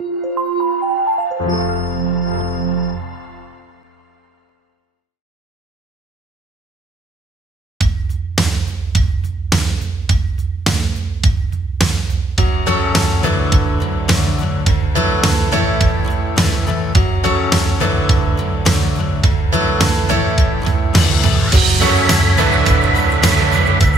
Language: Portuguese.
Música